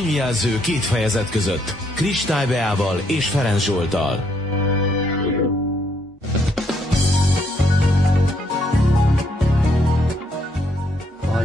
Könyvjelző két fejezet között Kristály és Ferenc Zsoltal.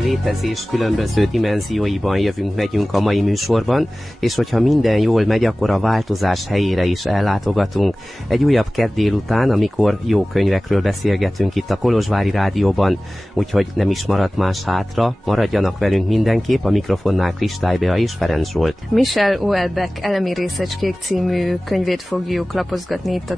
Létezés különböző dimenzióiban jövünk, megyünk a mai műsorban, és hogyha minden jól megy, akkor a változás helyére is ellátogatunk. Egy újabb kedd délután, amikor jó könyvekről beszélgetünk itt a Kolozsvári Rádióban, úgyhogy nem is maradt más hátra, maradjanak velünk mindenképp, a mikrofonnál Kristály és Ferenc Zsolt. Michel Uelbeck Elemi részecskék című könyvét fogjuk lapozgatni itt a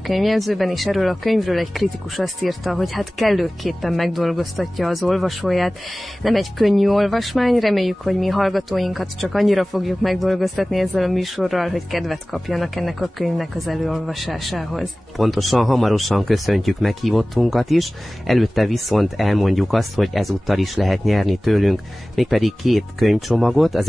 könyvjelzőben, és erről a könyvről egy kritikus azt írta, hogy hát kellőképpen megdolgoztatja az olvasóját. Nem egy könnyű olvasmány, reméljük, hogy mi hallgatóinkat csak annyira fogjuk megdolgoztatni ezzel a műsorral, hogy kedvet kapjanak ennek a könyvnek az előolvasásához. Pontosan, hamarosan köszöntjük meghívottunkat is, előtte viszont elmondjuk azt, hogy ezúttal is lehet nyerni tőlünk, mégpedig két könyvcsomagot, az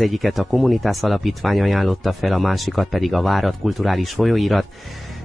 egyiket a Kommunitás Alapítvány ajánlotta fel, a másikat pedig a Várat Kulturális Folyóirat,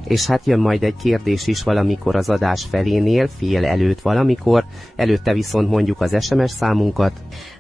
és hát jön majd egy kérdés is valamikor az adás felénél, fél előtt valamikor, előtte viszont mondjuk az SMS számunkat.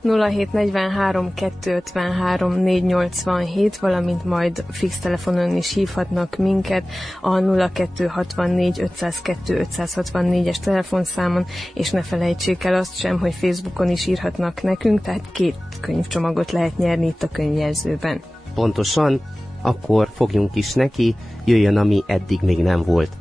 0743 253 487, valamint majd fix telefonon is hívhatnak minket a 0264 502 564-es telefonszámon, és ne felejtsék el azt sem, hogy Facebookon is írhatnak nekünk, tehát két könyvcsomagot lehet nyerni itt a könyvjelzőben. Pontosan, akkor fogjunk is neki, jöjjön, ami eddig még nem volt.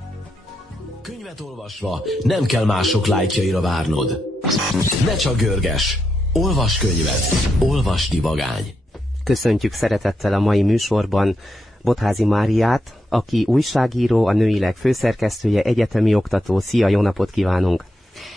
Könyvet olvasva nem kell mások lájkjaira várnod. Ne csak görges! Olvas könyvet! Olvasni vagány! Köszöntjük szeretettel a mai műsorban Botházi Máriát, aki újságíró, a nőileg főszerkesztője, egyetemi oktató. Szia, jó napot kívánunk!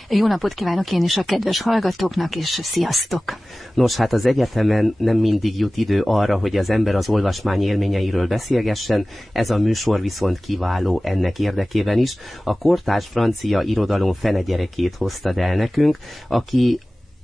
Jó napot kívánok én is a kedves hallgatóknak, és sziasztok! Nos, hát az egyetemen nem mindig jut idő arra, hogy az ember az olvasmány élményeiről beszélgessen, ez a műsor viszont kiváló ennek érdekében is. A kortárs francia irodalom fene gyerekét hoztad el nekünk, aki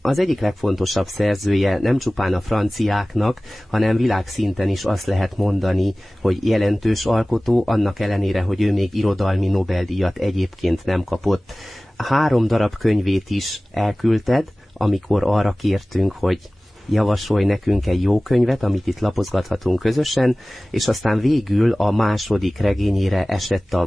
az egyik legfontosabb szerzője nem csupán a franciáknak, hanem világszinten is azt lehet mondani, hogy jelentős alkotó, annak ellenére, hogy ő még irodalmi Nobel-díjat egyébként nem kapott három darab könyvét is elküldted, amikor arra kértünk, hogy javasolj nekünk egy jó könyvet, amit itt lapozgathatunk közösen, és aztán végül a második regényére esett a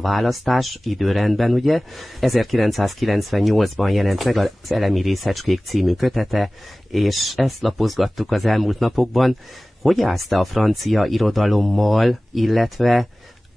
választás, időrendben ugye. 1998-ban jelent meg az Elemi Részecskék című kötete, és ezt lapozgattuk az elmúlt napokban. Hogy állsz te a francia irodalommal, illetve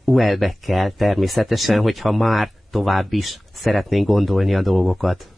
Uelbekkel természetesen, hogyha már tovább is szeretnénk gondolni a dolgokat.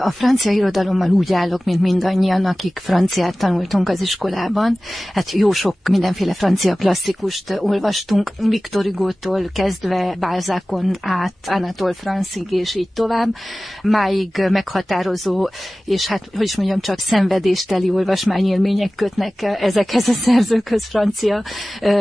A francia irodalommal úgy állok, mint mindannyian, akik franciát tanultunk az iskolában. Hát jó sok mindenféle francia klasszikust olvastunk, Victor Hugo-tól kezdve Balzacon át, Anatole Francig és így tovább. Máig meghatározó, és hát, hogy is mondjam, csak szenvedésteli olvasmányélmények kötnek ezekhez a szerzőkhöz francia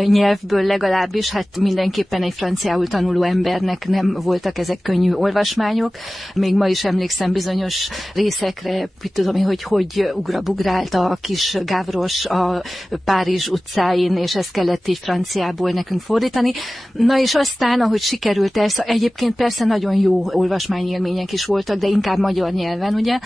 nyelvből legalábbis. Hát mindenképpen egy franciául tanuló embernek nem voltak ezek könnyű olvasmányok. Még ma is emlékszem bizonyos részekre, mit tudom én, hogy hogy ugrabugrálta a kis Gávros a Párizs utcáin, és ezt kellett így franciából nekünk fordítani. Na és aztán, ahogy sikerült ez, egyébként persze nagyon jó olvasmányélmények is voltak, de inkább magyar nyelven, ugye,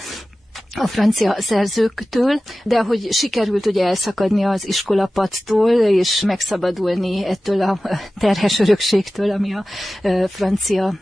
a francia szerzőktől, de hogy sikerült ugye elszakadni az iskolapadtól, és megszabadulni ettől a terhes örökségtől, ami a francia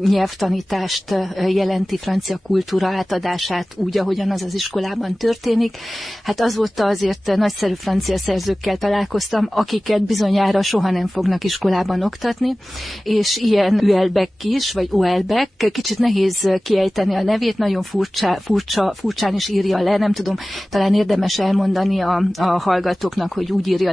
nyelvtanítást jelenti, francia kultúra átadását úgy, ahogyan az az iskolában történik. Hát azóta azért nagyszerű francia szerzőkkel találkoztam, akiket bizonyára soha nem fognak iskolában oktatni, és ilyen Uelbeck is, vagy Uelbeck, kicsit nehéz kiejteni a nevét, nagyon furcsa, furcsa furcsán is írja le, nem tudom, talán érdemes elmondani a, a hallgatóknak, hogy úgy írja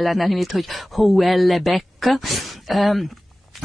le nevét, hogy Houellebek,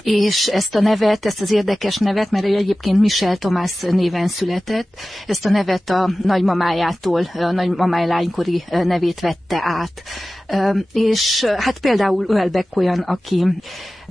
és ezt a nevet, ezt az érdekes nevet, mert ő egyébként Michel Tomás néven született, ezt a nevet a nagymamájától, a nagymamáj lánykori nevét vette át. És hát például Ölbeck olyan, aki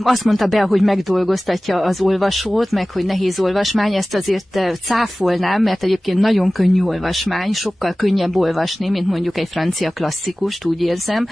azt mondta be, hogy megdolgoztatja az olvasót, meg hogy nehéz olvasmány, ezt azért cáfolnám, mert egyébként nagyon könnyű olvasmány, sokkal könnyebb olvasni, mint mondjuk egy francia klasszikust, úgy érzem.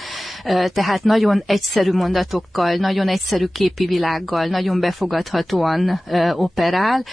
Tehát nagyon egyszerű mondatokkal, nagyon egyszerű képi világgal, nagyon befogadhatóan operál,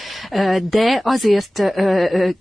de azért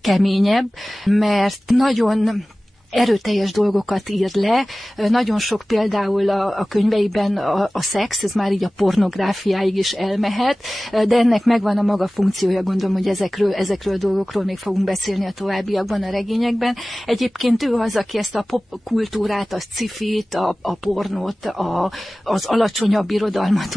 keményebb, mert nagyon erőteljes dolgokat ír le. Nagyon sok például a, a könyveiben a, a szex, ez már így a pornográfiáig is elmehet, de ennek megvan a maga funkciója, gondolom, hogy ezekről, ezekről a dolgokról még fogunk beszélni a továbbiakban, a regényekben. Egyébként ő az, aki ezt a popkultúrát, a cifit, a, a pornót, a, az alacsonyabb irodalmat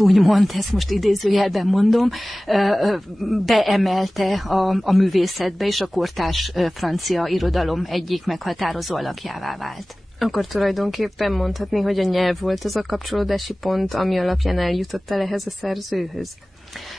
úgymond, ezt most idézőjelben mondom, beemelte a, a művészetbe, és a kortárs francia irodalom egyik meghatározó alakjává vált. Akkor tulajdonképpen mondhatni, hogy a nyelv volt az a kapcsolódási pont, ami alapján eljutott el ehhez a szerzőhöz?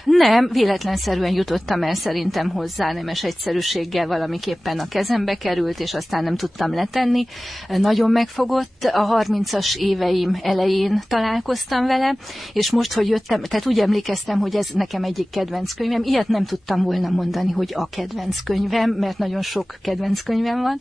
Nem, véletlenszerűen jutottam el szerintem hozzá, nemes egyszerűséggel valamiképpen a kezembe került, és aztán nem tudtam letenni. Nagyon megfogott, a 30-as éveim elején találkoztam vele, és most, hogy jöttem, tehát úgy emlékeztem, hogy ez nekem egyik kedvenc könyvem, ilyet nem tudtam volna mondani, hogy a kedvenc könyvem, mert nagyon sok kedvenc könyvem van,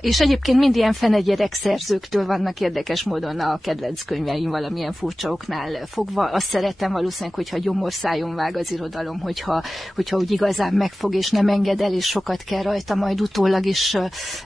és egyébként mind ilyen fenegyerek szerzőktől vannak érdekes módon a kedvenc könyveim valamilyen furcsa oknál fogva. Azt szeretem valószínűleg, hogyha gyomor szájon vág az irodalom, hogyha, hogyha úgy igazán megfog, és nem enged el, és sokat kell rajta, majd utólag is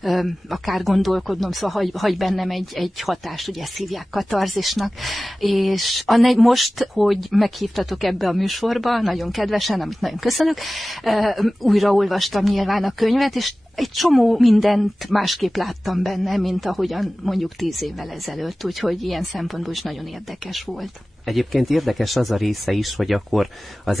ö, akár gondolkodnom, szóval hagy, hagy bennem egy, egy hatást, ugye szívják katarzisnak. És a ne, most, hogy meghívtatok ebbe a műsorba, nagyon kedvesen, amit nagyon köszönök, ö, újra olvastam nyilván a könyvet, és egy csomó mindent másképp láttam benne, mint ahogyan mondjuk tíz évvel ezelőtt, úgyhogy ilyen szempontból is nagyon érdekes volt. Egyébként érdekes az a része is, hogy akkor az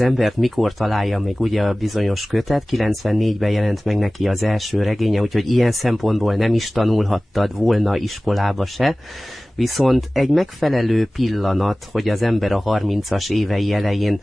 embert mikor találja még ugye a bizonyos kötet, 94-ben jelent meg neki az első regénye, úgyhogy ilyen szempontból nem is tanulhattad volna iskolába se, viszont egy megfelelő pillanat, hogy az ember a 30-as évei elején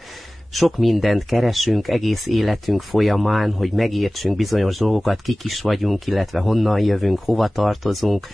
sok mindent keresünk egész életünk folyamán, hogy megértsünk bizonyos dolgokat, kik is vagyunk, illetve honnan jövünk, hova tartozunk,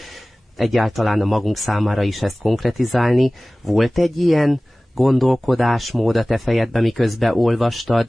egyáltalán a magunk számára is ezt konkretizálni. Volt egy ilyen gondolkodásmód a te fejedben, miközben olvastad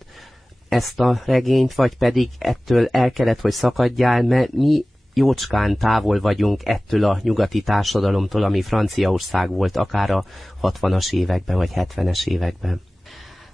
ezt a regényt, vagy pedig ettől el kellett, hogy szakadjál, mert mi jócskán távol vagyunk ettől a nyugati társadalomtól, ami Franciaország volt akár a 60-as években, vagy 70-es években.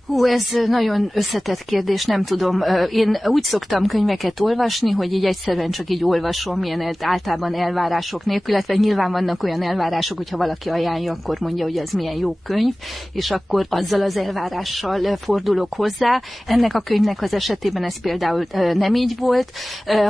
Hú, ez nagyon összetett kérdés, nem tudom. Én úgy szoktam könyveket olvasni, hogy így egyszerűen csak így olvasom, ilyen általában elvárások nélkül, illetve nyilván vannak olyan elvárások, hogyha valaki ajánlja, akkor mondja, hogy ez milyen jó könyv, és akkor azzal az elvárással fordulok hozzá. Ennek a könyvnek az esetében ez például nem így volt,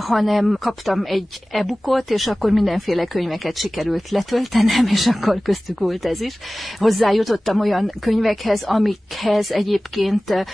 hanem kaptam egy e-bookot, és akkor mindenféle könyveket sikerült letöltenem, és akkor köztük volt ez is. Hozzájutottam olyan könyvekhez, amikhez egyéb egyébként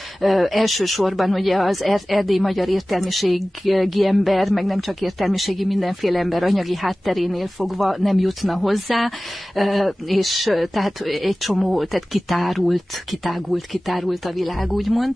elsősorban ugye az er-, erdély magyar értelmiségi ember, meg nem csak értelmiségi mindenféle ember anyagi hátterénél fogva nem jutna hozzá, és tehát egy csomó, tehát kitárult, kitágult, kitárult a világ, úgymond.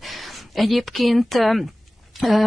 Egyébként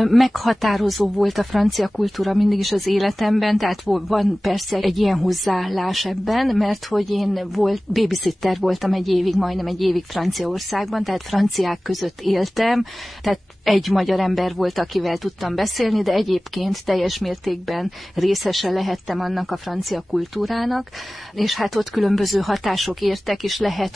Meghatározó volt a francia kultúra mindig is az életemben, tehát van persze egy ilyen hozzáállás ebben, mert hogy én volt, babysitter voltam egy évig, majdnem egy évig Franciaországban, tehát franciák között éltem, tehát egy magyar ember volt, akivel tudtam beszélni, de egyébként teljes mértékben részese lehettem annak a francia kultúrának, és hát ott különböző hatások értek, és lehet,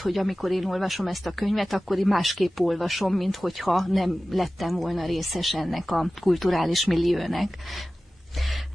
hogy amikor én olvasom ezt a könyvet, akkor én másképp olvasom, mint hogyha nem lettem volna részes ennek a kulturális milliónek.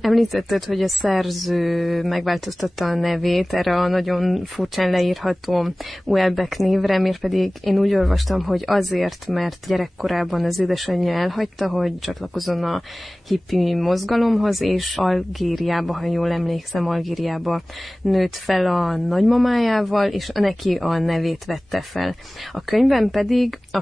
Említetted, hogy a szerző megváltoztatta a nevét erre a nagyon furcsán leírható Uelbeck névre, miért pedig én úgy olvastam, hogy azért, mert gyerekkorában az édesanyja elhagyta, hogy csatlakozon a hippi mozgalomhoz, és Algériába, ha jól emlékszem, Algériába nőtt fel a nagymamájával, és neki a nevét vette fel. A könyvben pedig a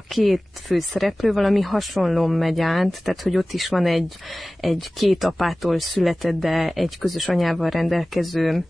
két főszereplő valami hasonló megy át, tehát hogy ott is van egy, egy két apától született született, de egy közös anyával rendelkező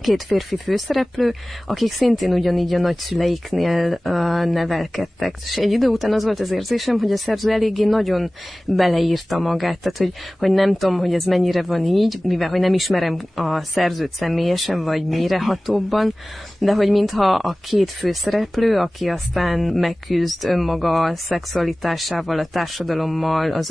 két férfi főszereplő, akik szintén ugyanígy a nagyszüleiknél uh, nevelkedtek. És egy idő után az volt az érzésem, hogy a szerző eléggé nagyon beleírta magát, tehát hogy, hogy nem tudom, hogy ez mennyire van így, mivel hogy nem ismerem a szerzőt személyesen, vagy mélyrehatóbban, de hogy mintha a két főszereplő, aki aztán megküzd önmaga szexualitásával, a társadalommal, az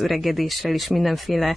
öregedéssel is mindenféle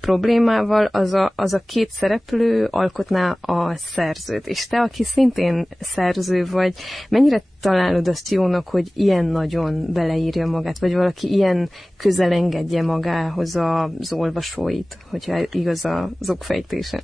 problémával, az a, az a két szereplő alkotná a szerzőt. És te, aki szintén szerző vagy, mennyire találod azt jónak, hogy ilyen nagyon beleírja magát, vagy valaki ilyen közel engedje magához az olvasóit, hogyha igaz az okfejtése?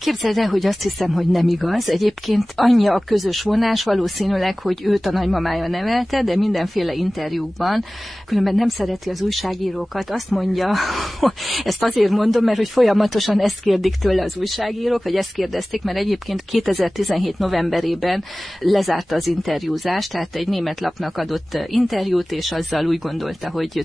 Képzeld el, hogy azt hiszem, hogy nem igaz. Egyébként annyi a közös vonás, valószínűleg, hogy őt a nagymamája nevelte, de mindenféle interjúkban, különben nem szereti az újságírókat, azt mondja, ezt azért mondom, mert hogy folyamatosan ezt kérdik tőle az újságírók, vagy ezt kérdezték, mert egyébként 2017 novemberében lezárta az interjúzást, tehát egy német lapnak adott interjút, és azzal úgy gondolta, hogy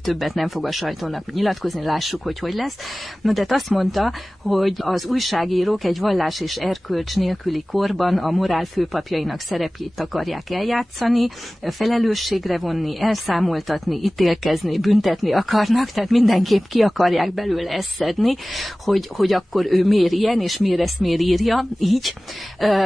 többet nem fog a sajtónak nyilatkozni, lássuk, hogy hogy lesz. Na, de azt mondta, hogy az újságírók egy vallás és erkölcs nélküli korban a morál főpapjainak szerepét akarják eljátszani, felelősségre vonni, elszámoltatni, ítélkezni, büntetni akarnak, tehát mindenképp ki akarják belőle ezt szedni, hogy, hogy akkor ő miért ilyen, és miért ezt miért írja, így.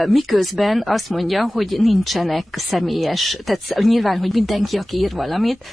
Miközben azt mondja, hogy nincsenek személyes, tehát nyilván, hogy mindenki, aki ír valamit,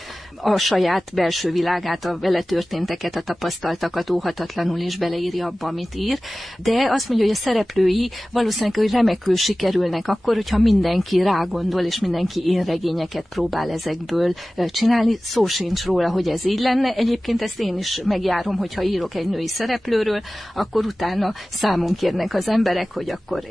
a saját belső világát, a vele történteket, a tapasztaltakat óhatatlanul is beleírja abba, amit ír, de azt mondja, hogy a szereplői valószínűleg, hogy remekül sikerülnek akkor, hogyha mindenki rágondol, és mindenki én regényeket próbál ezekből csinálni. Szó sincs róla, hogy ez így lenne. Egyébként ezt én is megjárom, hogyha írok egy női szereplőről, akkor utána számon kérnek az emberek, hogy akkor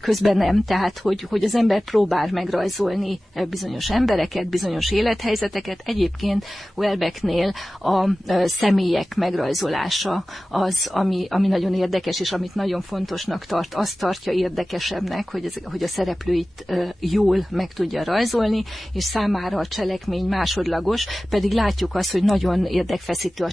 közben nem, tehát hogy, hogy az ember próbál megrajzolni bizonyos embereket, bizonyos élethelyzeteket, egyébként egyébként Welbecknél a személyek megrajzolása az, ami, ami nagyon érdekes, és amit nagyon fontosnak tart, azt tartja érdekesebbnek, hogy, ez, hogy a szereplőit jól meg tudja rajzolni, és számára a cselekmény másodlagos, pedig látjuk azt, hogy nagyon érdekfeszítő a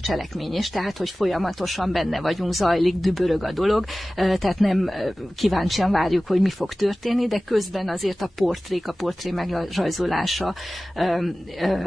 cselekmény is, tehát, hogy folyamatosan benne vagyunk, zajlik, dübörög a dolog, tehát nem kíváncsian várjuk, hogy mi fog történni, de közben azért a portrék, a portré megrajzolása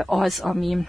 az, ami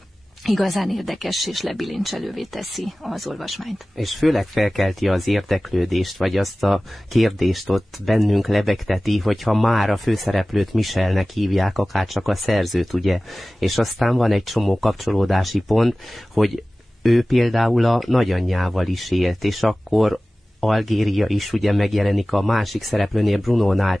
igazán érdekes és lebilincselővé teszi az olvasmányt. És főleg felkelti az érdeklődést, vagy azt a kérdést ott bennünk lebegteti, hogyha már a főszereplőt Michelnek hívják, akár csak a szerzőt, ugye. És aztán van egy csomó kapcsolódási pont, hogy ő például a nagyanyjával is élt, és akkor Algéria is ugye megjelenik a másik szereplőnél, Brunónál.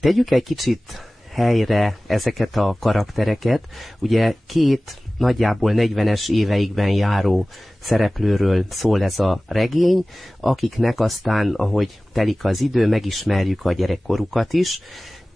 Tegyük egy kicsit helyre ezeket a karaktereket. Ugye két nagyjából 40-es éveikben járó szereplőről szól ez a regény, akiknek aztán, ahogy telik az idő, megismerjük a gyerekkorukat is.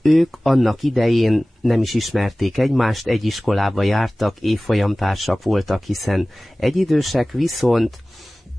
Ők annak idején nem is ismerték egymást, egy iskolába jártak, évfolyamtársak voltak, hiszen egyidősek, viszont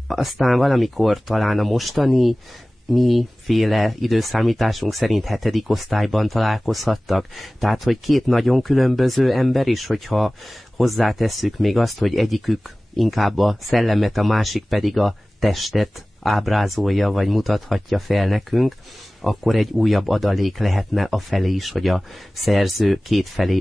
aztán valamikor talán a mostani mi féle időszámításunk szerint hetedik osztályban találkozhattak. Tehát, hogy két nagyon különböző ember, és hogyha hozzátesszük még azt, hogy egyikük inkább a szellemet, a másik pedig a testet ábrázolja, vagy mutathatja fel nekünk, akkor egy újabb adalék lehetne a felé is, hogy a szerző két felé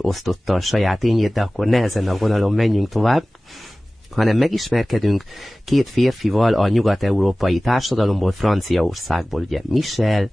osztotta a saját ényét, de akkor ne ezen a vonalon menjünk tovább hanem megismerkedünk két férfival a nyugat-európai társadalomból, Franciaországból, ugye Michel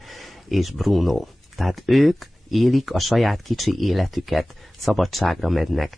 és Bruno. Tehát ők élik a saját kicsi életüket, szabadságra mennek.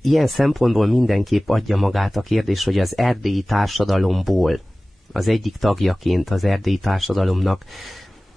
Ilyen szempontból mindenképp adja magát a kérdés, hogy az erdélyi társadalomból, az egyik tagjaként az erdélyi társadalomnak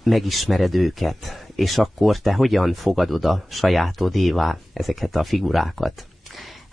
megismered őket, és akkor te hogyan fogadod a sajátodévá ezeket a figurákat?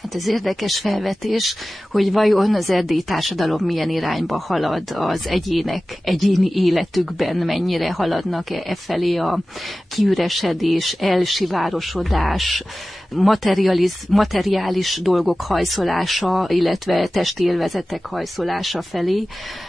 Hát ez érdekes felvetés, hogy vajon az erdélyi társadalom milyen irányba halad az egyének egyéni életükben, mennyire haladnak e, felé a kiüresedés, elsivárosodás, materializ, materiális dolgok hajszolása, illetve testi élvezetek hajszolása felé,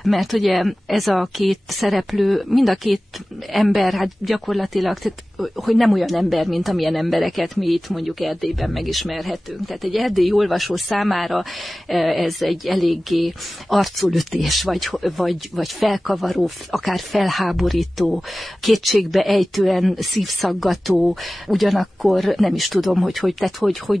mert ugye ez a két szereplő, mind a két ember, hát gyakorlatilag, tehát, hogy nem olyan ember, mint amilyen embereket mi itt mondjuk Erdélyben megismerhetünk. Tehát egy erdélyi olvasó számára e, ez egy eléggé arculütés, vagy, vagy, vagy felkavaró, akár felháborító, kétségbe ejtően szívszaggató, ugyanakkor nem is tudom, hogy hogy, tehát hogy, hogy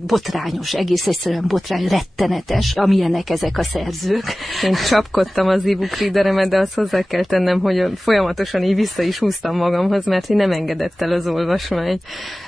botrányos, egész egyszerűen botrány, rettenetes, amilyenek ezek a szerzők. Én csapkodtam az e-book readeremet, de azt hozzá kell tennem, hogy folyamatosan így vissza is húztam magamhoz, mert hogy nem engedett el az az olvasmány.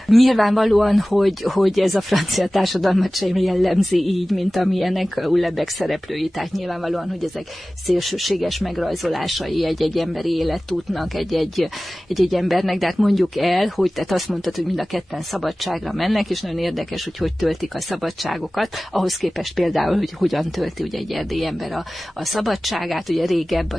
Nyilvánvalóan, hogy, hogy ez a francia társadalmat sem jellemzi így, mint amilyenek Ullebek szereplői, tehát nyilvánvalóan, hogy ezek szélsőséges megrajzolásai egy-egy emberi életútnak, egy-egy, egy-egy embernek, de hát mondjuk el, hogy tehát azt mondtad, hogy mind a ketten szabadságra mennek, és nagyon érdekes, hogy hogy töltik a szabadságokat, ahhoz képest például, hogy hogyan tölti ugye egy erdélyi ember a, a szabadságát, ugye régebb a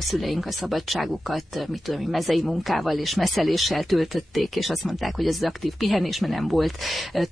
szüleink a szabadságukat, mit tudom, mezei munkával és messzeléssel töltötték, és azt mondták, hogy ez az aktív pihenés, mert nem volt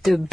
több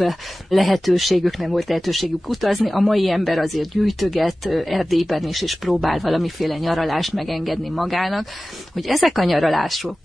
lehetőségük, nem volt lehetőségük utazni. A mai ember azért gyűjtöget Erdélyben is, és próbál valamiféle nyaralást megengedni magának, hogy ezek a nyaralások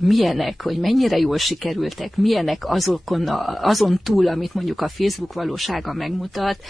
milyenek, hogy mennyire jól sikerültek, milyenek azokon azon túl, amit mondjuk a Facebook valósága megmutat,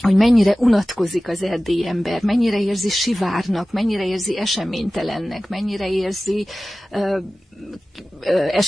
hogy mennyire unatkozik az erdélyi ember, mennyire érzi sivárnak, mennyire érzi eseménytelennek, mennyire érzi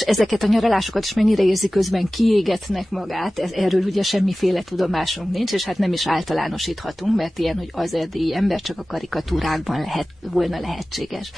ezeket a nyaralásokat is mennyire érzi közben kiégetnek magát, ez, erről ugye semmiféle tudomásunk nincs, és hát nem is általánosíthatunk, mert ilyen, hogy az erdélyi ember csak a karikatúrákban lehet, volna lehetséges.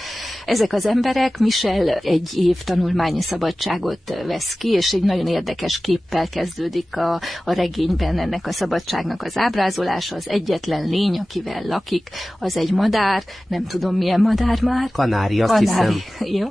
Ezek az emberek, Michel egy év tanulmányi szabadságot vesz ki, és egy nagyon érdekes képpel kezdődik a, a regényben ennek a szabadságnak az ábrázolása, az egyetlen lény, akivel lakik, az egy madár, nem tudom milyen madár már. Kanári, azt Kanári, hiszem. Jó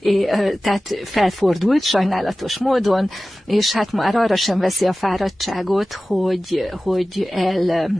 é, tehát felfordult sajnálatos módon, és hát már arra sem veszi a fáradtságot, hogy, hogy el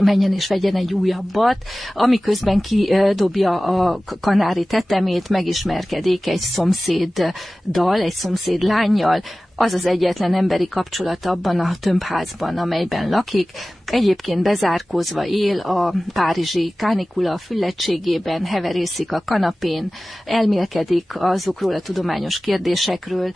menjen és vegyen egy újabbat, amiközben kidobja a kanári tetemét, megismerkedik egy szomszéddal, egy szomszéd lányjal, az az egyetlen emberi kapcsolat abban a tömbházban, amelyben lakik, Egyébként bezárkózva él a párizsi kánikula füllettségében, heverészik a kanapén, elmélkedik azokról a tudományos kérdésekről,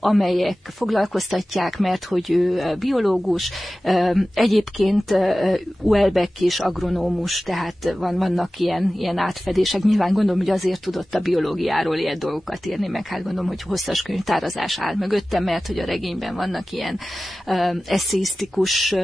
amelyek foglalkoztatják, mert hogy ő biológus, egyébként Uelbeck is agronómus, tehát van, vannak ilyen, ilyen átfedések. Nyilván gondolom, hogy azért tudott a biológiáról ilyen dolgokat írni, meg hát gondolom, hogy hosszas könyvtárazás áll mögötte, mert hogy a regényben vannak ilyen eszéisztikus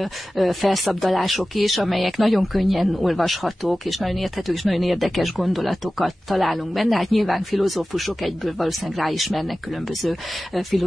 felszabdalások, is, amelyek nagyon könnyen olvashatók, és nagyon érthetők, és nagyon érdekes gondolatokat találunk benne. Hát nyilván filozófusok egyből valószínűleg ráismernek különböző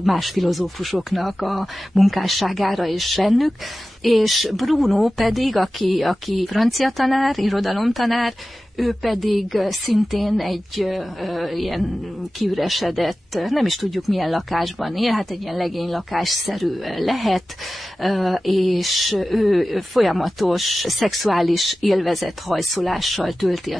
más filozófusoknak a munkásságára és bennük. És Bruno pedig, aki, aki francia tanár, irodalomtanár, ő pedig szintén egy ö, ilyen kiüresedett, nem is tudjuk milyen lakásban él, hát egy ilyen legény lakásszerű lehet, ö, és ő folyamatos szexuális élvezet hajszolással tölti a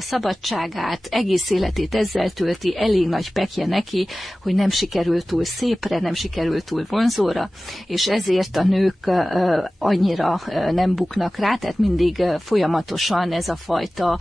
szabadságát, egész életét ezzel tölti, elég nagy pekje neki, hogy nem sikerült túl szépre, nem sikerült túl vonzóra, és ezért a nők ö, annyira nem buknak rá, tehát mindig folyamatosan ez a fajta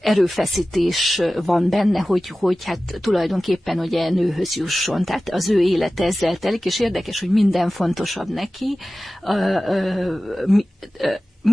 erőfeszítés van benne, hogy, hogy hát tulajdonképpen ugye nőhöz jusson. Tehát az ő élete ezzel telik, és érdekes, hogy minden fontosabb neki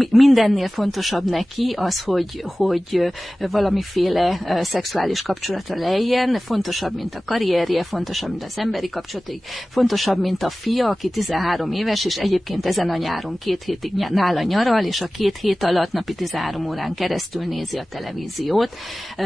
mindennél fontosabb neki az, hogy, hogy valamiféle szexuális kapcsolatra lejjen, fontosabb, mint a karrierje, fontosabb, mint az emberi kapcsolatig, fontosabb, mint a fia, aki 13 éves, és egyébként ezen a nyáron két hétig nála nyaral, és a két hét alatt napi 13 órán keresztül nézi a televíziót,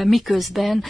miközben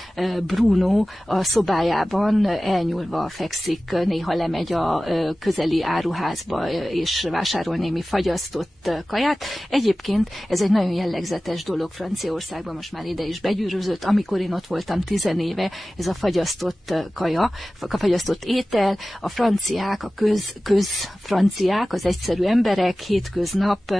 Bruno a szobájában elnyúlva fekszik, néha lemegy a közeli áruházba, és vásárol némi fagyasztott kaját, Egyébként ez egy nagyon jellegzetes dolog Franciaországban, most már ide is begyűrözött. Amikor én ott voltam tizenéve, ez a fagyasztott kaja, a fagyasztott étel, a franciák, a köz, közfranciák, az egyszerű emberek hétköznap ö,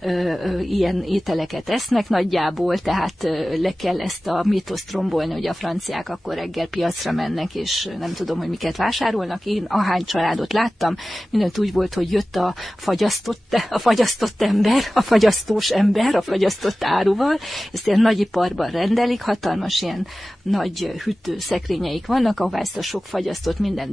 ö, ilyen ételeket esznek nagyjából, tehát ö, le kell ezt a mitoszt rombolni, hogy a franciák akkor reggel piacra mennek, és nem tudom, hogy miket vásárolnak. Én ahány családot láttam, mindent úgy volt, hogy jött a fagyasztott, a fagyasztott ember, a fagyasztott fagyasztós ember a fagyasztott áruval, ezt ilyen nagyiparban rendelik, hatalmas ilyen nagy hűtő szekrényeik vannak, ahová ezt a sok fagyasztott mindent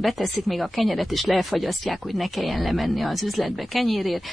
beteszik, még a kenyeret is lefagyasztják, hogy ne kelljen lemenni az üzletbe kenyérért,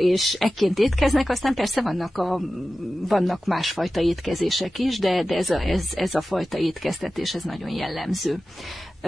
és ekként étkeznek, aztán persze vannak, a, vannak másfajta étkezések is, de, de ez, a, ez, ez a fajta étkeztetés, ez nagyon jellemző.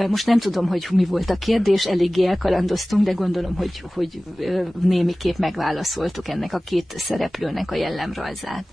Most nem tudom, hogy mi volt a kérdés, eléggé elkalandoztunk, de gondolom, hogy, hogy némiképp megválaszoltuk ennek a két szereplőnek a jellemrajzát.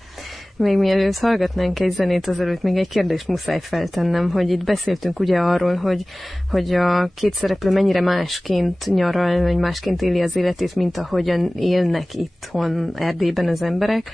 Még mielőtt hallgatnánk egy zenét, azelőtt még egy kérdést muszáj feltennem, hogy itt beszéltünk ugye arról, hogy, hogy a két szereplő mennyire másként nyaral, vagy másként éli az életét, mint ahogyan élnek itthon Erdélyben az emberek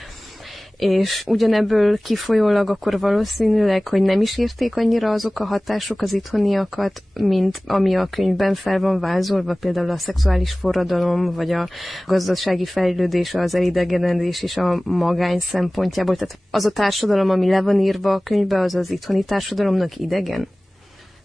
és ugyanebből kifolyólag akkor valószínűleg, hogy nem is érték annyira azok a hatások az itthoniakat, mint ami a könyvben fel van vázolva, például a szexuális forradalom, vagy a gazdasági fejlődés, az elidegenedés és a magány szempontjából. Tehát az a társadalom, ami le van írva a könyvbe, az az itthoni társadalomnak idegen?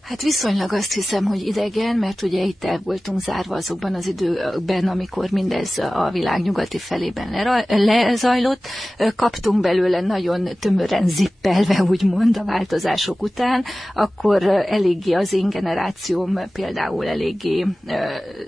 Hát viszonylag azt hiszem, hogy idegen, mert ugye itt el voltunk zárva azokban az időkben, amikor mindez a világ nyugati felében lezajlott. Kaptunk belőle nagyon tömören zippelve, úgymond, a változások után, akkor eléggé az én generációm például eléggé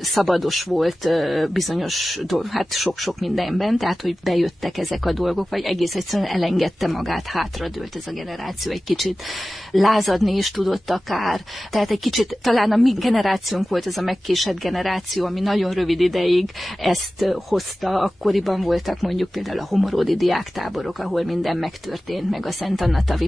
szabados volt bizonyos, hát sok-sok mindenben, tehát hogy bejöttek ezek a dolgok, vagy egész egyszerűen elengedte magát, hátradőlt ez a generáció egy kicsit. Lázadni is tudott akár, tehát egy kicsit talán a mi generációnk volt ez a megkésett generáció, ami nagyon rövid ideig ezt hozta. Akkoriban voltak mondjuk például a homoródi diáktáborok, ahol minden megtörtént, meg a Szent Anna Tavi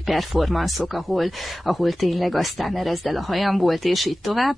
performanszok, ahol, ahol tényleg aztán erezdel a hajam volt, és így tovább.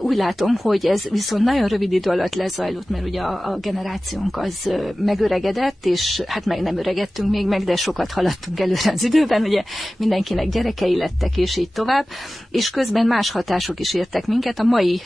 Úgy látom, hogy ez viszont nagyon rövid idő alatt lezajlott, mert ugye a, a generációnk az megöregedett, és hát meg nem öregedtünk még meg, de sokat haladtunk előre az időben, ugye mindenkinek gyerekei lettek, és így tovább. És közben más hatások is értek minket. A mai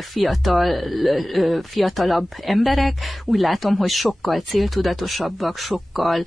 fiatal, fiatalabb emberek úgy látom, hogy sokkal céltudatosabbak, sokkal,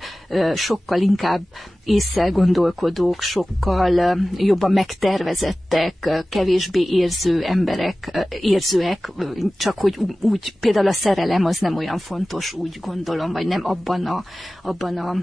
sokkal inkább észszel gondolkodók, sokkal jobban megtervezettek, kevésbé érző emberek, érzőek, csak hogy úgy, például a szerelem az nem olyan fontos, úgy gondolom, vagy nem abban a, abban a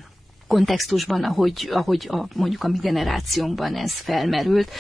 kontextusban, ahogy, ahogy a, mondjuk a mi generációnkban ez felmerült.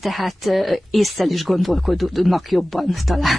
Tehát észszel is gondolkodnak jobban talán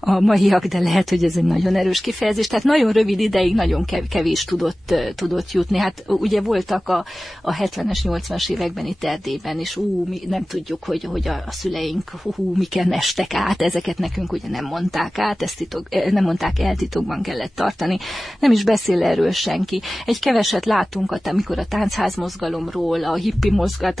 a maiak, de lehet, hogy ez egy nagyon erős kifejezés. Tehát nagyon rövid ideig nagyon kevés tudott, tudott jutni. Hát ugye voltak a, a 70-es, 80-as években itt Erdélyben, és ú, mi nem tudjuk, hogy, hogy a, a szüleink hú, miken estek át, ezeket nekünk ugye nem mondták át, ezt titok, nem mondták el, titokban kellett tartani. Nem is beszél erről senki. Egy keveset látunk, amikor a táncházmozgalomról, a hippi mozgat,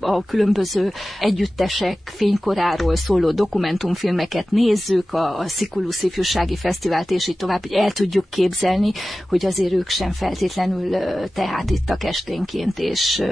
a különböző együttesek fénykoráról szóló dokumentumfilmeket nézzük, a, a Szikulus ifjúsági fesztivált, és így tovább, hogy el tudjuk képzelni, hogy azért ők sem feltétlenül tehát ittak esténként, és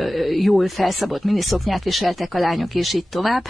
jól felszabott miniszoknyát viseltek a lányok, és így tovább.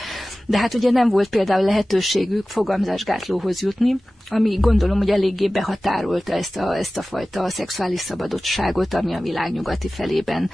De hát ugye nem volt például lehetőségük fogamzásgátlóhoz jutni, ami gondolom, hogy eléggé behatárolta ezt a, ezt a fajta szexuális szabadottságot, ami a világ nyugati felében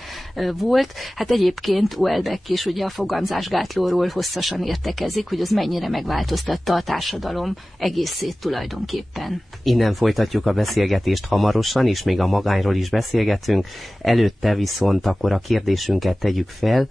volt. Hát egyébként Uelbeck is ugye a fogamzásgátlóról hosszasan értekezik, hogy az mennyire megváltoztatta a társadalom egészét tulajdonképpen. Innen folytatjuk a beszélgetést hamarosan, és még a magányról is beszélgetünk. Előtte viszont akkor a kérdésünket tegyük fel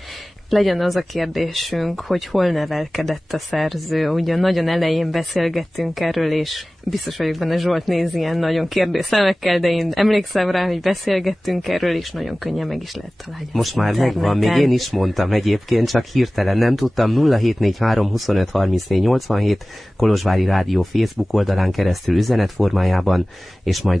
legyen az a kérdésünk, hogy hol nevelkedett a szerző. Ugye nagyon elején beszélgettünk erről, és biztos vagyok benne, Zsolt néz ilyen nagyon kérdő szemekkel, de én emlékszem rá, hogy beszélgettünk erről, és nagyon könnyen meg is lehet találni. Most már interneten. megvan, még én is mondtam egyébként, csak hirtelen nem tudtam. 0743 25 34 87 Kolozsvári Rádió Facebook oldalán keresztül üzenet formájában, és majd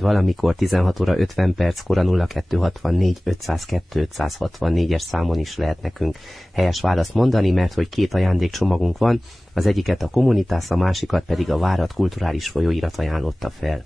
valamikor 16 óra 50 perc kora 0264 502 564-es számon is lehet nekünk helyes választ mondani, mert hogy két ajándékcsomagunk van, az egyiket a kommunitás, a másikat pedig a Várat kulturális folyóirat ajánlotta fel.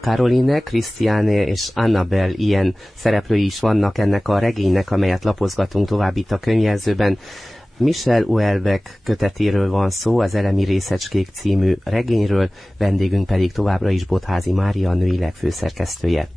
Caroline, Christiane és Annabel ilyen szereplői is vannak ennek a regénynek, amelyet lapozgatunk tovább itt a könyvjelzőben. Michel Uelbeck kötetéről van szó, az Elemi Részecskék című regényről, vendégünk pedig továbbra is Botházi Mária, a női legfőszerkesztője.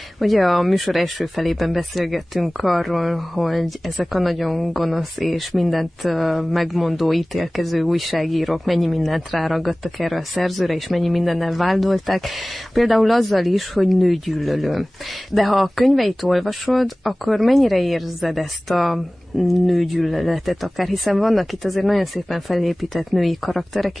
Ugye a műsor első felében beszélgettünk arról, hogy ezek a nagyon gonosz és mindent megmondó, ítélkező újságírók mennyi mindent ráragadtak erre a szerzőre, és mennyi mindennel váldolták. Például azzal is, hogy nőgyűlölő. De ha a könyveit olvasod, akkor mennyire érzed ezt a nőgyűlöletet akár, hiszen vannak itt azért nagyon szépen felépített női karakterek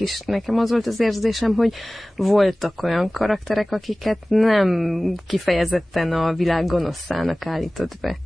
is. Nekem az volt az érzésem, hogy voltak olyan karakterek, akiket nem kifejezetten a világ gonoszának állított be.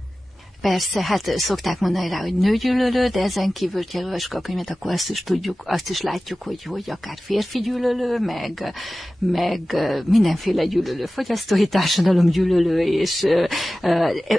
Persze, hát szokták mondani rá, hogy nőgyűlölő, de ezen kívül, ha elolvasjuk a könyvet, akkor azt is tudjuk, azt is látjuk, hogy, hogy akár férfi gyűlölő, meg, meg mindenféle gyűlölő, fogyasztói társadalom gyűlölő, és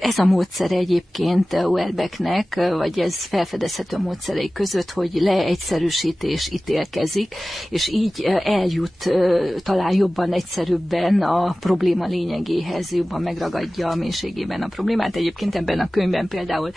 ez a módszer egyébként Welbecknek, vagy ez felfedezhető a módszerei között, hogy leegyszerűsítés ítélkezik, és így eljut talán jobban, egyszerűbben a probléma lényegéhez, jobban megragadja a mélységében a problémát. Egyébként ebben a könyvben például,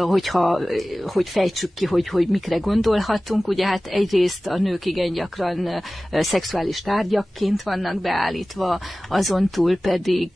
hogyha, hogy fejtsük ki, hogy, hogy mikre gondolhatunk, ugye hát egyrészt a nők igen gyakran szexuális tárgyakként vannak beállítva, azon túl pedig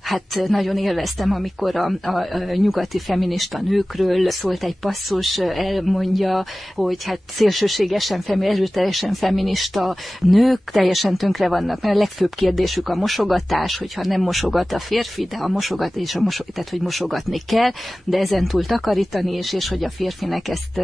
hát nagyon élveztem, amikor a, a, a nyugati feminista nőkről szólt egy passzus, elmondja, hogy hát szélsőségesen, femi, erőteljesen feminista nők teljesen tönkre vannak, mert a legfőbb kérdésük a mosogatás, hogyha nem mosogat a férfi, de a mosogat, és a mosog, tehát hogy mosogatni kell, de ezen túl takarítani, és, és hogy a férfinek ezt,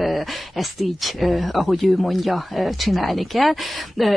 ezt így, ahogy ő mondja, csinálni kell,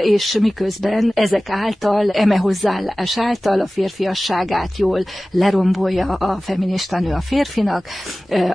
és miközben ezek által, eme hozzáállás által a férfiasságát jól lerombolja a feminista nő a férfinak,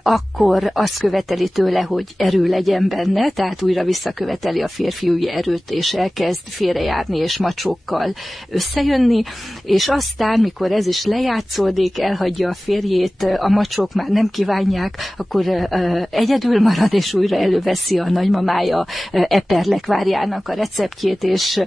akkor azt követeli tőle, hogy erő legyen benne, tehát újra visszaköveteli a férfiúi erőt, és elkezd félrejárni és macsókkal összejönni, és aztán, mikor ez is lejátszódik, elhagyja a férjét, a macsók már nem kívánják, akkor egyedül marad, és újra előveszi a nagymamája eperlekvárjának a receptjét, és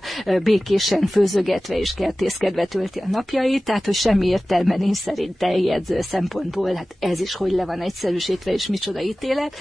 békésen főzögetve és kertészkedve tölti a napjait, tehát hogy semmi értelme nincs szerint teljed szempontból, hát ez is hogy le van egyszerűsítve, és micsoda ítélet.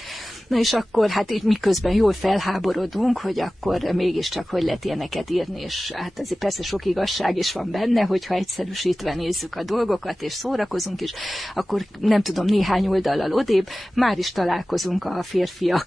Na és akkor hát így miközben jól felháborodunk, hogy akkor mégiscsak hogy lehet ilyeneket írni, és hát azért persze sok igazság is van benne, hogyha egyszerűsítve nézzük a dolgokat, és szórakozunk is, akkor nem tudom, néhány oldallal odébb már is találkozunk a férfiak,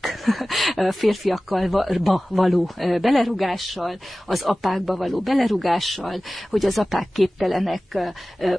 férfiakkal való belerugással, az apákba való belerugással, hogy az apák képtelenek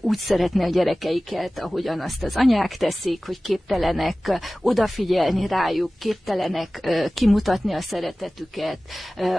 úgy szeretni a gyerekeiket, ahogyan azt az anyák teszik, hogy képtelenek odafigyelni rájuk, képtelenek kimutatni a szeretetüket,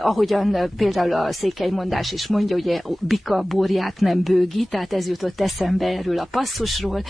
ahogyan például a székely mondás is mondja, ugye bika borját nem bőgi, tehát ez jutott eszembe erről a passzusról,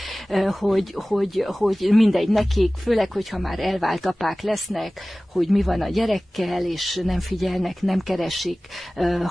hogy, hogy, hogy mindegy nekik, főleg, hogyha már elvált apák lesznek, hogy mi van a gyerekkel, és nem figyelnek, nem keresik,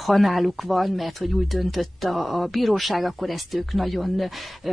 ha náluk van, mert hogy úgy döntött a, a bíróság, akkor ezt ők nagyon,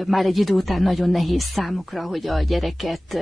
már egy idő után nagyon nehéz számukra, hogy a gyereket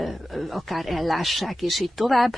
akár ellássák, és így tovább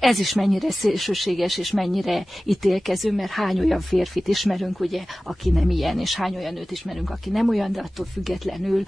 ez is mennyire szélsőséges és mennyire ítélkező, mert hány olyan férfit ismerünk, ugye, aki nem ilyen, és hány olyan nőt ismerünk, aki nem olyan, de attól függetlenül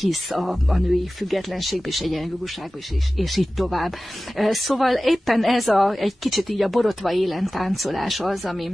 hisz a, a női függetlenségbe és egyenjogúságba is, és, és így tovább. Szóval éppen ez a, egy kicsit így a borotva élen táncolás az, ami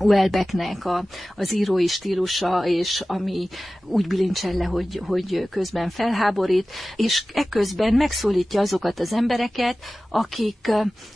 Welbecknek a, az írói stílusa, és ami úgy bilincsel le, hogy, hogy közben felháborít, és ekközben megszólítja azokat az embereket, akik,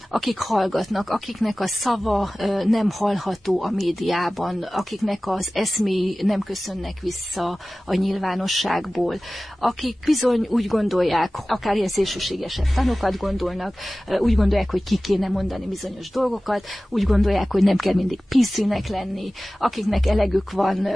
akik hallgatnak, akiknek a szava nem hallható a médiában, akiknek az eszméi nem köszönnek vissza a nyilvánosságból, akik bizony úgy gondolják, akár ilyen szélsőségesebb tanokat gondolnak, úgy gondolják, hogy ki kéne mondani bizonyos dolgokat, úgy gondolják, hogy nem kell mindig piszűnek lenni, akiknek elegük van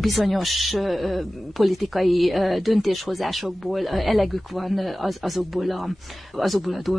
bizonyos politikai döntéshozásokból, elegük van az, azokból, a, azokból a dolgokból,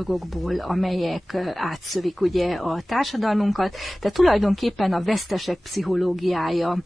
amelyek átszövik ugye a társadalmunkat. Tehát tulajdonképpen a vesztesek pszichológiája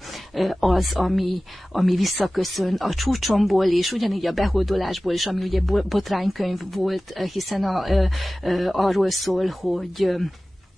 az, ami, ami visszaköszön a csúcsomból is, ugyanígy a behódolásból is, ami ugye botránykönyv volt, hiszen a, arról szól, hogy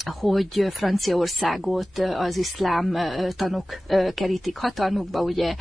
hogy Franciaországot az iszlám tanok kerítik hatalmukba, ugye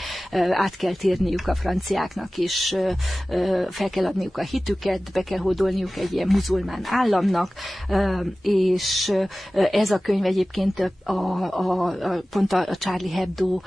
át kell térniük a franciáknak is, fel kell adniuk a hitüket, be kell hódolniuk egy ilyen muzulmán államnak, és ez a könyv egyébként a, a, a, pont a Charlie Hebdo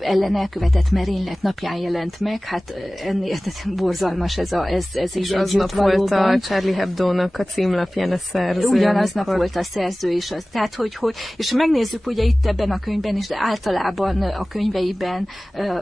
ellen elkövetett merénylet napján jelent meg, hát ennél borzalmas ez, a, ez, ez és így aznap volt a Charlie Hebdo-nak a címlapján a szerző. Ugyanaznap volt a szerző szerző is az. Tehát, hogy, hogy, és megnézzük ugye itt ebben a könyvben is, de általában a könyveiben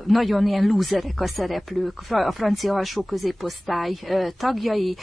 nagyon ilyen lúzerek a szereplők, a francia alsó középosztály tagjai,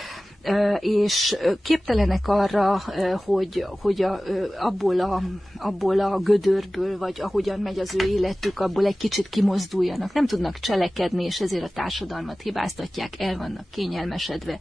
és képtelenek arra, hogy, hogy a, abból, a, abból a gödörből, vagy ahogyan megy az ő életük, abból egy kicsit kimozduljanak. Nem tudnak cselekedni, és ezért a társadalmat hibáztatják, el vannak kényelmesedve.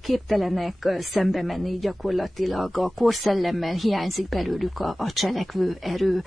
Képtelenek szembe menni gyakorlatilag a korszellemmel, hiányzik belőlük a, a cselekvő erő,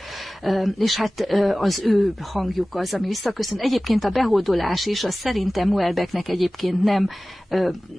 és hát az ő hangjuk az, ami visszaköszön. Egyébként a behódolás is, az szerintem Muelbeknek egyébként nem,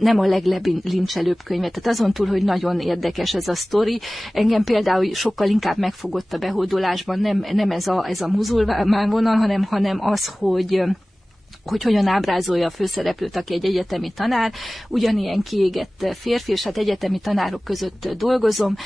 nem a leglincselőbb könyve. Tehát azon túl, hogy nagyon érdekes ez a sztori, engem például sokkal inkább megfogott a behódolásban nem, nem ez a, ez a muzulmán vonal, hanem, hanem az, hogy hogy hogyan ábrázolja a főszereplőt, aki egy egyetemi tanár, ugyanilyen kiégett férfi, és hát egyetemi tanárok között dolgozom,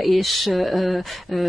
és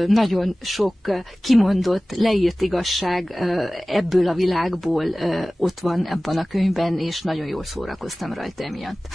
nagyon sok kimondott, leírt igazság ebből a világból ott van ebben a könyvben, és nagyon jól szórakoztam rajta emiatt.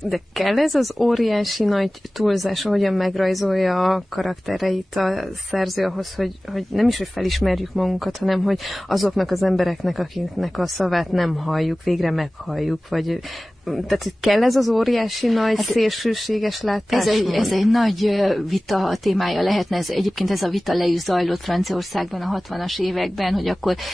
De kell ez az óriási nagy túlzás, hogyan megrajzolja a karaktereit a szerző ahhoz, hogy, hogy nem is, hogy felismerjük magunkat, hanem hogy azoknak az embereknek, akiknek a szavát nem halljuk, végre meghalljuk, vagy tehát kell ez az óriási nagy hát, szélsőséges látás? Ez egy, ez egy nagy vita témája lehetne, ez, egyébként ez a vita le is zajlott Franciaországban a 60-as években, hogy akkor,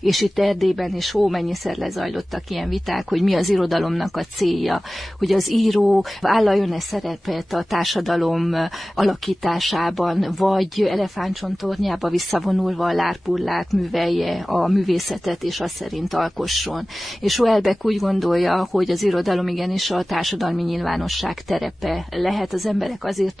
és itt Erdélyben is hó mennyiszer lezajlottak ilyen viták, hogy mi az irodalomnak a célja, hogy az író vállaljon-e szerepet a társadalom alakításában, vagy elefántcsontornyába visszavonulva a lárpullát művelje a művészetet, és azt szerint alkosson. És Welbeck úgy gondolja, hogy az irodalom igenis a társadalmi nyilvánosság terepe lehet. Az emberek azért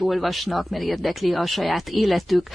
olvasnak, mert érdekli a saját életük.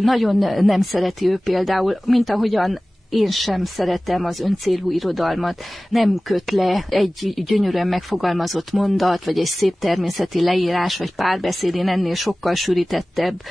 Nagyon nem szereti ő például, mint ahogyan én sem szeretem az öncélú irodalmat, nem köt le egy gyönyörűen megfogalmazott mondat, vagy egy szép természeti leírás, vagy párbeszéd, én ennél sokkal sűrítettebb,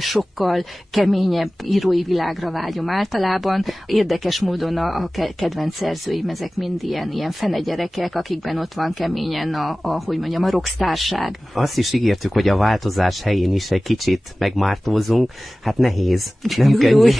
sokkal keményebb írói világra vágyom általában. Érdekes módon a, a kedvenc szerzőim, ezek mind ilyen, ilyen fenegyerekek, akikben ott van keményen a, a hogy mondjam, a rockstárság. Azt is ígértük, hogy a változás helyén is egy kicsit megmártózunk. Hát nehéz. Nem könnyű.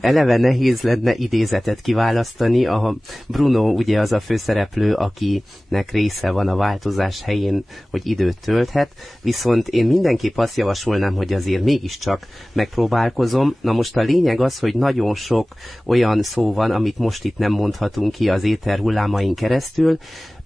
Eleve nehéz nehéz lenne idézetet kiválasztani. A Bruno ugye az a főszereplő, akinek része van a változás helyén, hogy időt tölthet, viszont én mindenképp azt javasolnám, hogy azért mégiscsak megpróbálkozom. Na most a lényeg az, hogy nagyon sok olyan szó van, amit most itt nem mondhatunk ki az éter hullámain keresztül,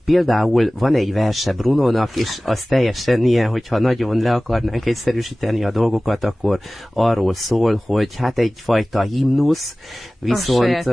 Például van egy verse Brunónak, és az teljesen ilyen, hogyha nagyon le akarnánk egyszerűsíteni a dolgokat, akkor arról szól, hogy hát egyfajta himnusz, viszont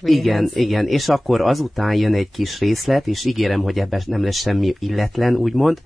igen, igen, és akkor azután jön egy kis részlet, és ígérem, hogy ebben nem lesz semmi illetlen, úgymond,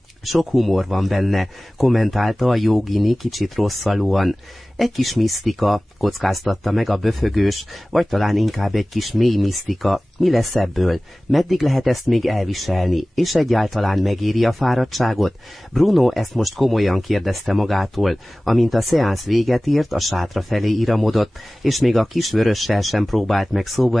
sok humor van benne, kommentálta a jogini kicsit rosszalúan. Egy kis misztika, kockáztatta meg a böfögős, vagy talán inkább egy kis mély misztika, mi lesz ebből? Meddig lehet ezt még elviselni? És egyáltalán megéri a fáradtságot? Bruno ezt most komolyan kérdezte magától, amint a szeánsz véget ért, a sátra felé iramodott, és még a kis vörössel sem próbált meg szóba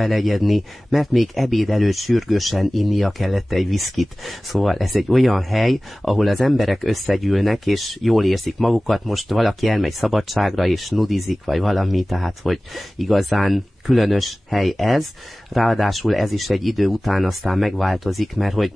elegyedni, mert még ebéd előtt sürgősen innia kellett egy viszkit. Szóval ez egy olyan hely, ahol az emberek összegyűlnek, és jól érzik magukat, most valaki elmegy szabadságra, és nudizik, vagy valami, tehát hogy igazán különös hely ez, ráadásul ez is egy idő után aztán megváltozik, mert hogy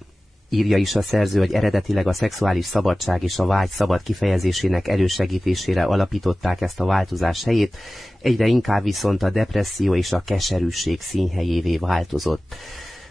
írja is a szerző, hogy eredetileg a szexuális szabadság és a vágy szabad kifejezésének elősegítésére alapították ezt a változás helyét, egyre inkább viszont a depresszió és a keserűség színhelyévé változott.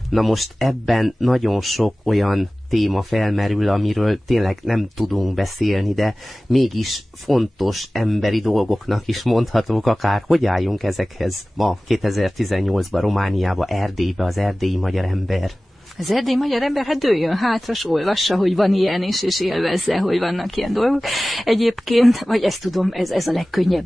Na most ebben nagyon sok olyan téma felmerül, amiről tényleg nem tudunk beszélni, de mégis fontos emberi dolgoknak is mondhatók akár, hogy álljunk ezekhez ma 2018-ban Romániába, Erdélybe az erdélyi magyar ember. Az erdély magyar ember, hát dőljön hátra, s olvassa, hogy van ilyen is, és élvezze, hogy vannak ilyen dolgok. Egyébként, vagy ezt tudom, ez, ez a legkönnyebb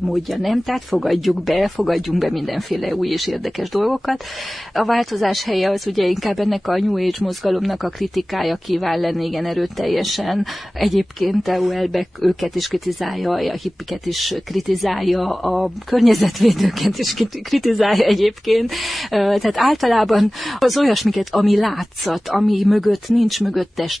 módja, nem? Tehát fogadjuk be, fogadjunk be mindenféle új és érdekes dolgokat. A változás helye az ugye inkább ennek a New Age mozgalomnak a kritikája kíván lenni igen erőteljesen. Egyébként Elbeck őket is kritizálja, a hippiket is kritizálja, a környezetvédőket is kritizálja egyébként. Tehát általában az olyasmiket, ami látsz, látszat, ami mögött nincs mögöttes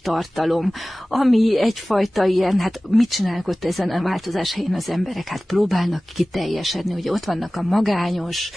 tartalom, ami egyfajta ilyen, hát mit csinálnak ott ezen a változás helyén az emberek? Hát próbálnak kiteljesedni, hogy ott vannak a magányos,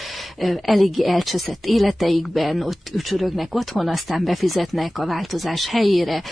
elég elcseszett életeikben, ott ücsörögnek otthon, aztán befizetnek a változás helyére,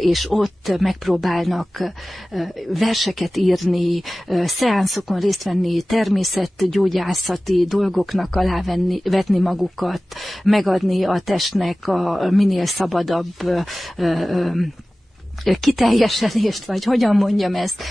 és ott megpróbálnak verseket írni, szeánszokon részt venni, természetgyógyászati dolgoknak alávenni, vetni magukat, megadni a testnek a minél szabadabb kiteljesedést, vagy hogyan mondjam ezt,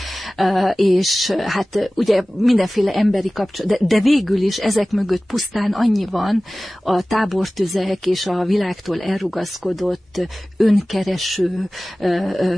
és hát ugye mindenféle emberi kapcsolat, de, de végül is ezek mögött pusztán annyi van a tábortüzek és a világtól elrugaszkodott önkereső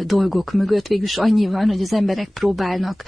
dolgok mögött, végül is annyi van, hogy az emberek próbálnak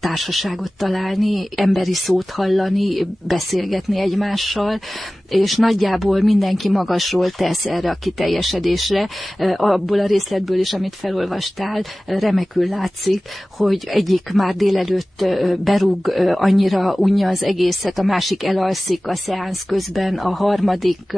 társaságot találni, emberi szót hallani, beszélgetni egymással, és nagyjából mindenki magasról tesz erre a kiteljesedésre, abból a részletből is, amit fel felolvastál, remekül látszik, hogy egyik már délelőtt berúg, annyira unja az egészet, a másik elalszik a szeánsz közben, a harmadik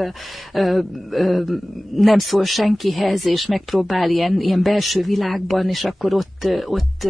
nem szól senkihez, és megpróbál ilyen, ilyen belső világban, és akkor ott, ott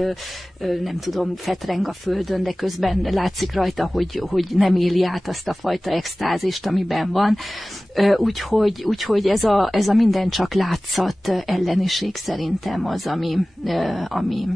nem tudom, fetreng a földön, de közben látszik rajta, hogy, hogy nem éli át azt a fajta extázist, amiben van. Úgyhogy, úgyhogy ez, a, ez a minden csak látszat elleniség szerintem az, ami, ami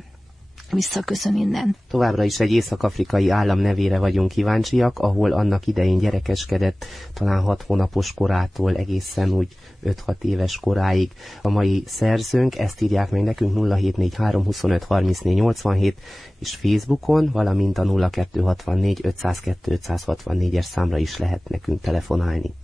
visszaköszön innen. Továbbra is egy észak-afrikai állam nevére vagyunk kíváncsiak, ahol annak idején gyerekeskedett, talán 6 hónapos korától egészen úgy 5-6 éves koráig a mai szerzőnk. Ezt írják meg nekünk 0743 25 34 87 és Facebookon, valamint a 0264 502 564-es számra is lehet nekünk telefonálni.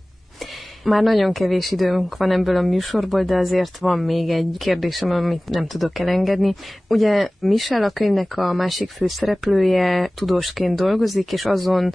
Már nagyon kevés időnk van ebből a műsorból, de azért van még egy kérdésem, amit nem tudok elengedni. Ugye Michel a könyvnek a másik főszereplője tudósként dolgozik, és azon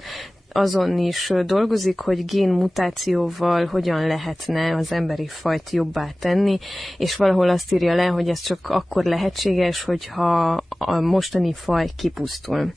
azon is dolgozik, hogy génmutációval hogyan lehetne az emberi fajt jobbá tenni, és valahol azt írja le, hogy ez csak akkor lehetséges, hogyha a mostani faj kipusztul.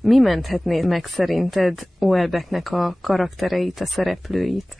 Mi menthetné meg szerinted Oelbecknek a karaktereit, a szereplőit?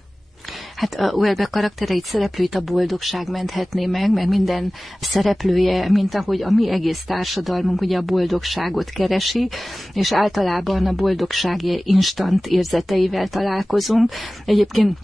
Hát a Uelbe karaktereit, szereplőit a boldogság menthetné meg, mert minden szereplője, mint ahogy a mi egész társadalmunk ugye a boldogságot keresi, és általában a boldogság instant érzeteivel találkozunk. Egyébként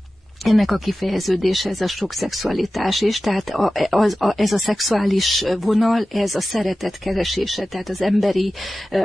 ennek a kifejeződése ez a sok szexualitás is, tehát a, az, a, ez a szexuális vonal, ez a szeretet keresése, tehát az emberi,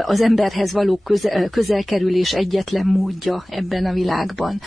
az emberhez való közel, közelkerülés egyetlen módja ebben a világban.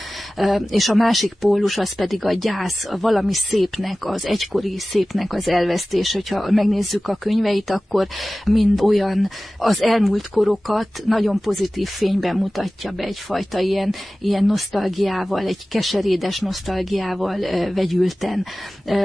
És a másik pólus az pedig a gyász, a valami szépnek, az egykori szépnek az elvesztés. Hogyha megnézzük a könyveit, akkor mind olyan az elmúlt korokat nagyon pozitív fényben mutatja be egyfajta ilyen, ilyen nosztalgiával, egy keserédes nosztalgiával, nosztalgiával vegyülten.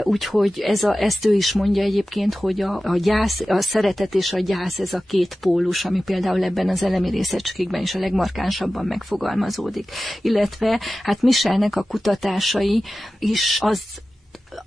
Úgyhogy ez a, ezt ő is mondja egyébként, hogy a, a gyász, a szeretet és a gyász ez a két pólus, ami például ebben az elemi részecskékben is a legmarkánsabban megfogalmazódik. Illetve hát Michelnek a kutatásai is az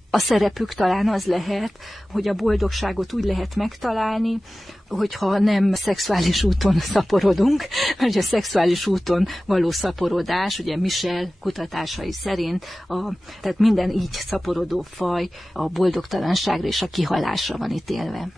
a szerepük talán az lehet, hogy a boldogságot úgy lehet megtalálni, hogyha nem szexuális úton szaporodunk, mert a szexuális úton való szaporodás, ugye Michel kutatásai szerint, a, tehát minden így szaporodó faj a boldogtalanságra és a kihalásra van ítélve.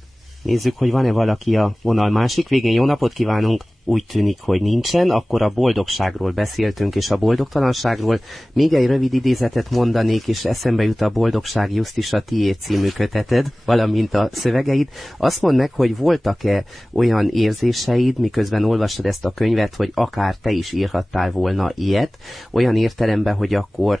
Nézzük, hogy van-e valaki a vonal másik végén. Jó napot kívánunk! Úgy tűnik, hogy nincsen, akkor a boldogságról beszéltünk, és a boldogtalanságról. Még egy rövid idézetet mondanék, és eszembe jut a Boldogság Justis a tié című köteted, valamint a szövegeid. Azt mondd meg, hogy voltak-e olyan érzéseid, miközben olvastad ezt a könyvet, hogy akár te is írhattál volna ilyet, olyan értelemben, hogy akkor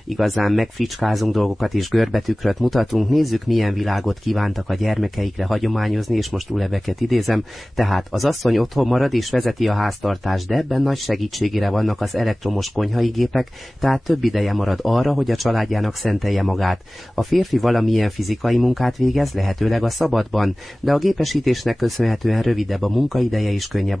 igazán megfricskázunk dolgokat és görbetükröt mutatunk, nézzük, milyen világot kívántak a gyermekeikre hagyományozni, és most uleveket idézem, tehát az asszony otthon marad és vezet vezeti a háztartást, de ebben nagy segítségére vannak az elektromos konyhai gépek, tehát több ideje marad arra, hogy a családjának szentelje magát. A férfi valamilyen fizikai munkát végez, lehetőleg a szabadban, de a gépesítésnek köszönhetően rövidebb a munkaideje és könnyebb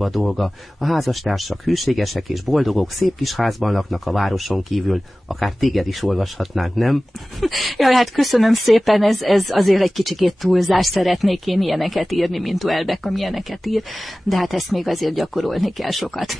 a dolga. A házastársak hűségesek és boldogok, szép kis házban laknak a városon kívül. Akár téged is olvashatnánk, nem? Jaj, hát köszönöm szépen, ez, ez azért egy kicsikét túlzás, szeretnék én ilyeneket írni, mint Uelbeck, amilyeneket ír, de hát ezt még azért gyakorlatilag gyakorolni kell sokat.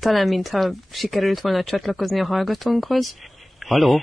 Talán mintha sikerült volna csatlakozni a hallgatónkhoz. Haló?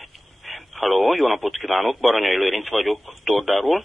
Halló, jó napot kívánok, Baranyai Lőrinc vagyok Tordáról.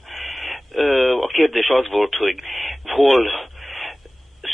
A kérdés az volt, hogy hol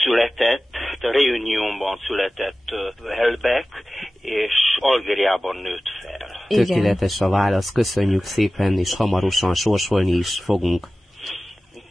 született, a Reunionban született Helbeck, és Algériában nőtt fel. Igen. Tökéletes a válasz, köszönjük szépen, és hamarosan sorsolni is fogunk.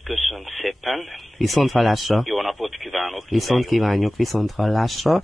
Köszönöm szépen. Viszont hallásra. Jó napot kívánok. Viszont kívánjuk, viszont hallásra.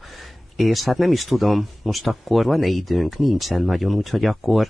És hát nem is tudom, most akkor van-e időnk? Nincsen nagyon, úgyhogy akkor...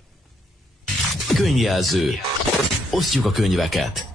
Könyvjelző. Osztjuk a könyveket.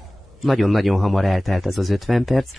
Nagyon-nagyon hamar eltelt ez az 50 perc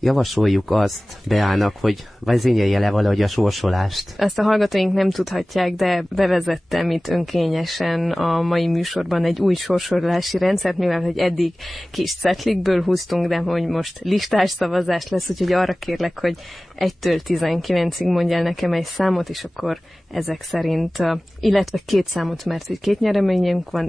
javasoljuk azt Beának, hogy vezényelje le valahogy a sorsolást. Ezt a hallgatóink nem tudhatják, de bevezettem itt önkényesen a mai műsorban egy új sorsolási rendszert, mivel hogy eddig kis cetlikből húztunk, de hogy most listás szavazás lesz, úgyhogy arra kérlek, hogy 1-től 19-ig mondjál nekem egy számot, és akkor ezek szerint, illetve két számot, mert hogy két nyereményünk van,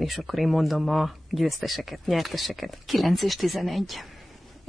és akkor én mondom a győzteseket, nyerteseket. 9 és 11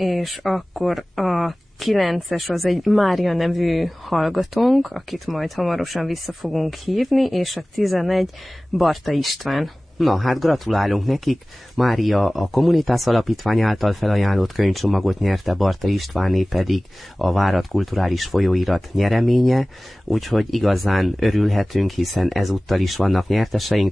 és akkor a 9-es az egy Mária nevű hallgatónk, akit majd hamarosan vissza fogunk hívni, és a 11 Barta István. Na, hát gratulálunk nekik. Mária a Kommunitás Alapítvány által felajánlott könyvcsomagot nyerte, Barta Istváné pedig a Várat Kulturális Folyóirat nyereménye, úgyhogy igazán örülhetünk, hiszen ezúttal is vannak nyerteseink.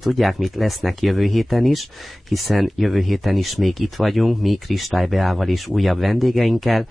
Tudják, mit lesznek jövő héten is, hiszen jövő héten is még itt vagyunk, mi Kristály Beával és újabb vendégeinkkel.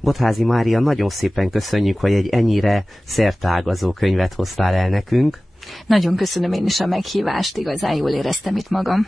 Botházi Mária, nagyon szépen köszönjük, hogy egy ennyire szertágazó könyvet hoztál el nekünk. Nagyon köszönöm én is a meghívást, igazán jól éreztem itt magam.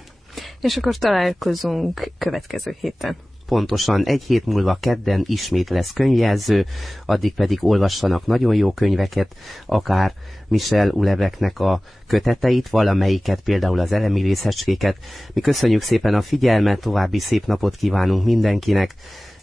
És akkor találkozunk következő héten. Pontosan egy hét múlva kedden ismét lesz könyvjelző, addig pedig olvassanak nagyon jó könyveket, akár Michel Uleveknek a köteteit, valamelyiket, például az elemi részecskéket. Mi köszönjük szépen a figyelmet, további szép napot kívánunk mindenkinek.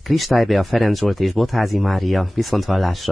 Kristálybe a Ferenc Zsolt és Botházi Mária, viszont hallásra!